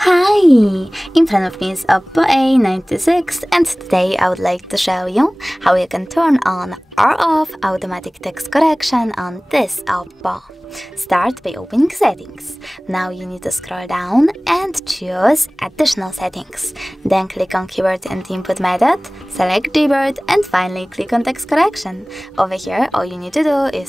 Hi! In front of me is Oppo A96 and today I would like to show you how you can turn on or off automatic text correction on this Oppo. Start by opening settings. Now you need to scroll down and choose additional settings. Then click on keyboard and input method, select Gboard and finally click on text correction. Over here all you need to do is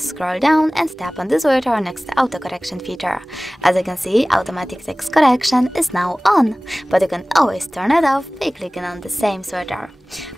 scroll down and tap on the sweater next to auto correction feature. As you can see automatic text correction is now on, but you can always turn it off by clicking on the same sweater.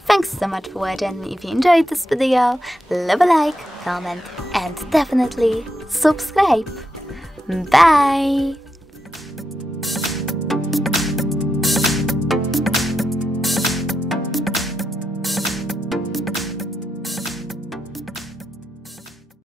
Thanks so much for watching. If you enjoyed this video, leave a like, comment and definitely subscribe. Bye!